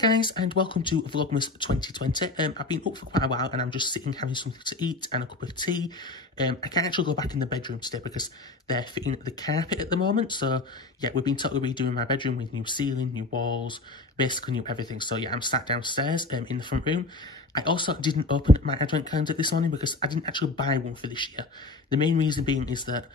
guys and welcome to Vlogmas 2020. Um, I've been up for quite a while and I'm just sitting having something to eat and a cup of tea. Um, I can't actually go back in the bedroom today because they're fitting the carpet at the moment. So yeah, we've been totally redoing my bedroom with new ceiling, new walls, basically new everything. So yeah, I'm sat downstairs um, in the front room. I also didn't open my advent calendar this morning because I didn't actually buy one for this year. The main reason being is that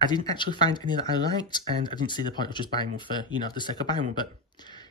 I didn't actually find any that I liked and I didn't see the point of just buying one for, you know, the sake of buying one. But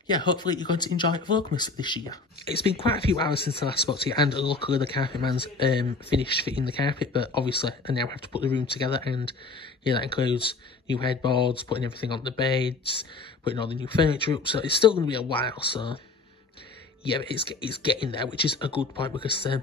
yeah, hopefully you're going to enjoy Vlogmas this year. It's been quite a few hours since I last spoke to you, and luckily the carpet man's um, finished fitting the carpet, but obviously I now have to put the room together, and yeah, that includes new headboards, putting everything on the beds, putting all the new furniture up, so it's still going to be a while, so yeah, it's, it's getting there, which is a good point, because um,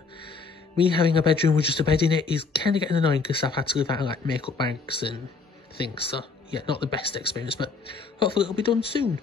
me having a bedroom with just a bed in it is kind of getting annoying, because I've had to live out of like makeup bags and things, so yeah, not the best experience, but hopefully it'll be done soon.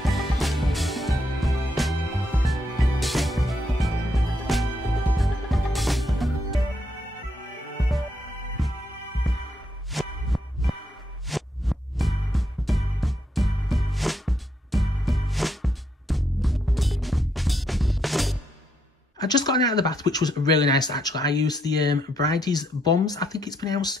I just got out of the bath, which was really nice actually. I used the um, Bridie's Bombs, I think it's pronounced,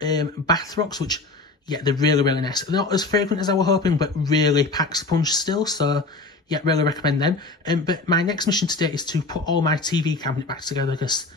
um, bath rocks, which, yeah, they're really, really nice. They're not as fragrant as I was hoping, but really packs punch still, so yeah, really recommend them. Um, but my next mission today is to put all my TV cabinet back together because,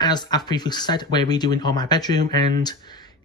as I've previously said, we're redoing all my bedroom and,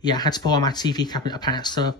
yeah, I had to pull all my TV cabinet apart, so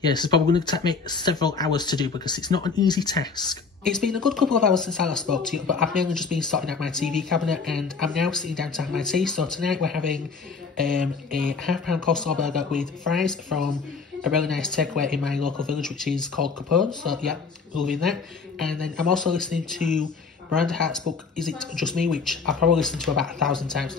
yeah, this is probably going to take me several hours to do because it's not an easy task. It's been a good couple of hours since I last spoke to you, but I've mainly just been sorting out my TV cabinet and I'm now sitting down to have my tea. So tonight we're having um, a half pound coleslaw burger with fries from a really nice takeaway in my local village, which is called Capone. So yeah, loving that. And then I'm also listening to Miranda Hart's book, Is It Just Me, which I've probably listened to about a thousand times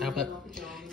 now, but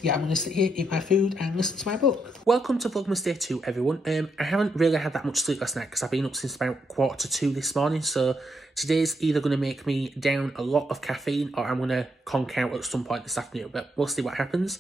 yeah, I'm going to sit here, eat my food, and listen to my book. Welcome to Vlogmas Day 2, everyone. Um, I haven't really had that much sleep last night because I've been up since about quarter to two this morning, so today's either going to make me down a lot of caffeine or I'm going to conk out at some point this afternoon, but we'll see what happens.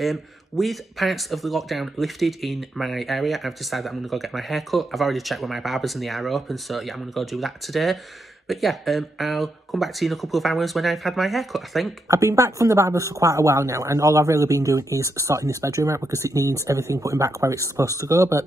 Um, with parts of the lockdown lifted in my area, I've decided I'm going to go get my hair cut. I've already checked with my barbers and the are open, so yeah, I'm going to go do that today. But yeah, um, I'll come back to you in a couple of hours when I've had my haircut, I think. I've been back from the barbers for quite a while now, and all I've really been doing is sorting this bedroom out because it needs everything putting back where it's supposed to go. But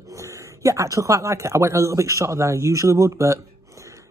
yeah, I actually quite like it. I went a little bit shorter than I usually would, but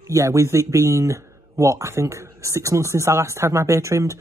yeah, with it being, what, I think six months since I last had my beard trimmed,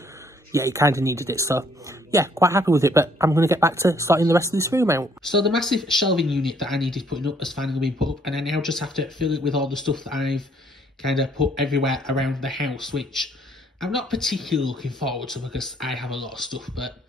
yeah, it kind of needed it. So yeah, quite happy with it, but I'm going to get back to sorting the rest of this room out. So the massive shelving unit that I needed putting up has finally been put up, and I now just have to fill it with all the stuff that I've kind of put everywhere around the house, which I'm not particularly looking forward to because I have a lot of stuff, but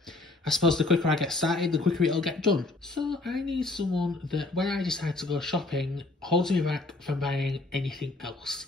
I suppose the quicker I get started, the quicker it'll get done. So I need someone that when I decide to go shopping, holds me back from buying anything else.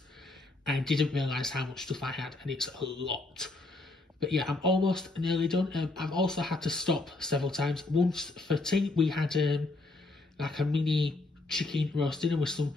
I didn't realise how much stuff I had, and it's a lot. But yeah, I'm almost nearly done. Um, I've also had to stop several times. Once for tea, we had um, like a mini chicken roast dinner with some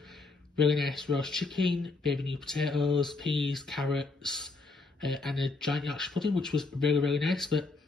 really nice roast chicken, baby new potatoes, peas, carrots, uh, and a giant Yorkshire pudding, which was really, really nice. But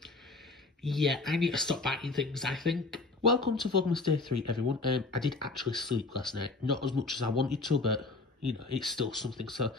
yeah, I need to stop buying things, I think. Welcome to Vlogmas Day 3, everyone. Um, I did actually sleep last night. Not as much as I wanted to, but, you know, it's still something. So,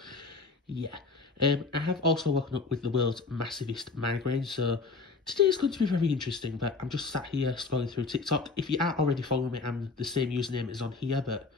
yeah. Um, I have also woken up with the world's massivest migraine, so today is going to be very interesting, but I'm just sat here scrolling through TikTok. If you aren't already following me, I'm the same username as on here, but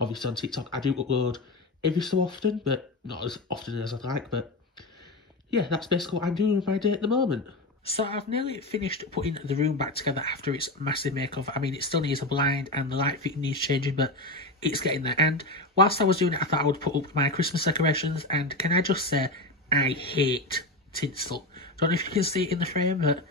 obviously on TikTok. I do upload every so often, but not as often as I'd like. But yeah, that's basically what I'm doing with my day at the moment. So I've nearly finished putting the room back together after its massive makeover. I mean, it still needs a blind and the light fitting needs changing, but it's getting there. And whilst I was doing it, I thought I would put up my Christmas decorations. And can I just say, I hate tinsel. Don't know if you can see it in the frame, but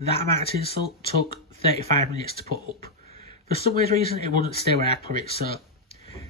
that amount of tinsel took 35 minutes to put up. For some weird reason, it wouldn't stay where I put it, so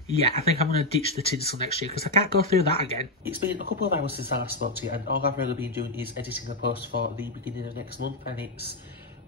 yeah, I think I'm going to ditch the tinsel next year because I can't go through that again. It's been a couple of hours since I last spoke to you and all I've really been doing is editing a post for the beginning of next month and it's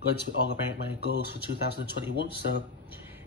going to be all about my goals for 2021 so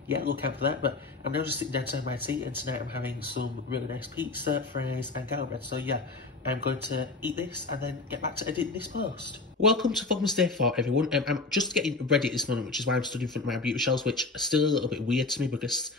yeah, look out for that. But I'm now just sitting down to my tea and tonight I'm having some really nice pizza, fries and garlic bread. So yeah, I'm going to eat this and then get back to editing this post. Welcome to Vlogmas Day 4 everyone. Um, I'm just getting ready this morning, which is why I'm stood in front of my beauty shelves which are still a little bit weird to me because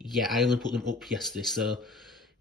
yeah, I only put them up yesterday, so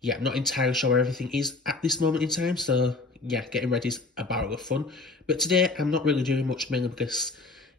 yeah, not entirely sure where everything is at this moment in time, so yeah, getting ready is a barrel of fun. But today, I'm not really doing much, mainly because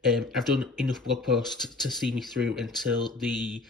um, I've done enough blog posts to see me through until the,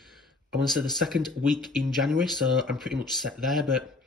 I want to say the second week in January, so I'm pretty much set there, but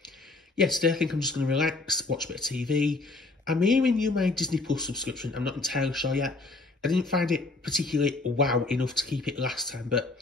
yeah, today I think I'm just going to relax, watch a bit of TV. I may renew my Disney Plus subscription, I'm not entirely sure yet. I didn't find it particularly wow enough to keep it last time, but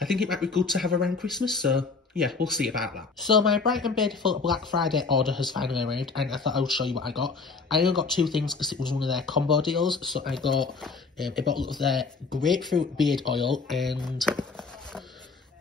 I think it might be good to have around Christmas, so yeah, we'll see about that. So my bright and beautiful Black Friday order has finally arrived, and I thought I would show you what I got. I only got two things because it was one of their combo deals, so I got um, a bottle of their grapefruit beard oil and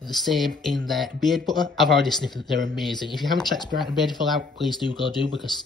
the same in their beard butter. I've already sniffed they're amazing. If you haven't checked Bright and Beautiful out, please do go do, because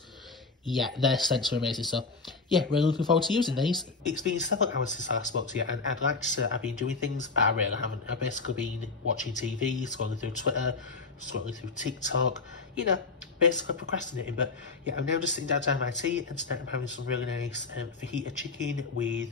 yeah, their scents are amazing. So, yeah, really looking forward to using these. It's been several hours since I last spoke to you, and I'd like to say I've been doing things, but I really haven't. I've basically been watching TV, scrolling through Twitter, scrolling through TikTok, you know, basically procrastinating. But yeah, I'm now just sitting down to have my tea, and tonight I'm having some really nice um, fajita chicken with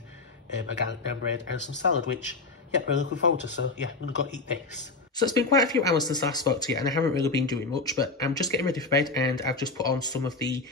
um, a garlic naan bread and some salad, which, yeah, really looking forward to. So, yeah, I'm going to go eat this. So it's been quite a few hours since I last spoke to you, and I haven't really been doing much, but I'm just getting ready for bed, and I've just put on some of the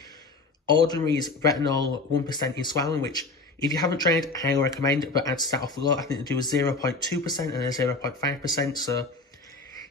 Ordinary's retinol 1% in squalane, which if you haven't tried, I recommend, but I'd start off a. I think they do a 0.2% and a 0.5%, so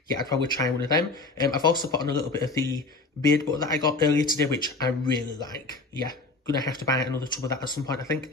yeah, I'd probably try one of them. Um, I've also put on a little bit of the beard butter that I got earlier today, which I really like. Yeah, gonna have to buy another tub of that at some point, I think.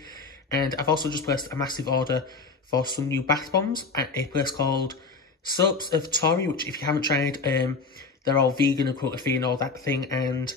And I've also just placed a massive order for some new bath bombs at a place called Soaps of Tory, which if you haven't tried, um, they're all vegan and cruelty-free and all that thing, and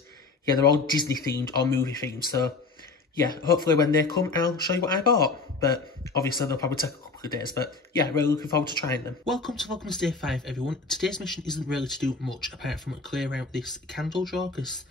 yeah, they're all Disney themed or movie themed. So yeah, hopefully when they come, I'll show you what I bought. But obviously they'll probably take a couple of days. But yeah, really looking forward to trying them. Welcome to Vlogmas Day 5, everyone. Today's mission isn't really to do much apart from clear out this candle drawer because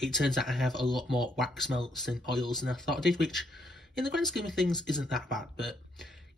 it turns out I have a lot more wax melts and oils than I thought I did, which in the grand scheme of things isn't that bad. But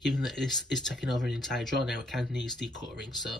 given that this is taking over an entire drawer now, it kind of needs decluttering. So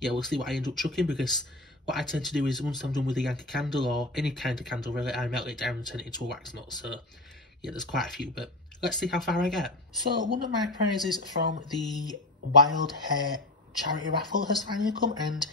yeah, we'll see what I end up chucking because what I tend to do is once I'm done with the Yankee candle or any kind of candle really, I melt it down and turn it into a wax melt. So yeah, there's quite a few, but let's see how far I get. So one of my prizes from the Wild Hair charity raffle has finally come and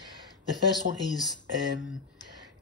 the first one is um,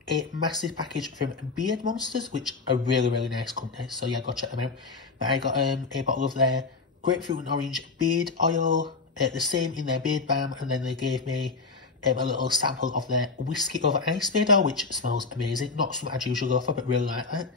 a massive package from Beard Monsters, which are really, really nice company. So yeah, go check them out. But I got um, a bottle of their grapefruit and orange beard oil, uh, the same in their beard balm, and then they gave me um, a little sample of their whiskey over ice beardo, which smells amazing. Not something I'd usually go for, but really like that.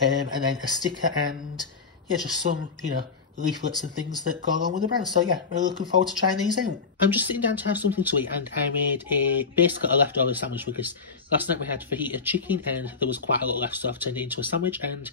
Um, and then a sticker and, yeah, just some, you know, leaflets and things that go along with the brand. So yeah, really looking forward to trying these out. I'm just sitting down to have something to eat and I made a basically a leftover sandwich because last night we had fajita chicken and there was quite a lot left so I've turned it into a sandwich and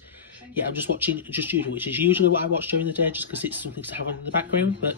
yeah, I'm just watching Judge Judy, which is usually what I watch during the day just because it's something to have on in the background, but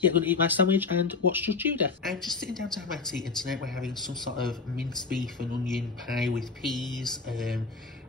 yeah, to eat my sandwich and watch Judge Judy. I'm just sitting down to have my tea and tonight we're having some sort of minced beef and onion pie with peas um,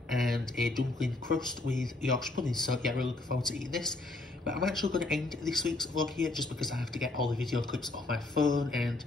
and a dumpling crust with Yorkshire pudding. So yeah, really looking forward to eating this. But I'm actually going to end this week's vlog here just because I have to get all the video clips off my phone and,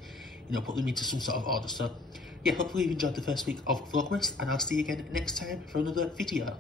you know, put them into some sort of order. So yeah, hopefully you've enjoyed the first week of Vlogmas and I'll see you again next time for another video.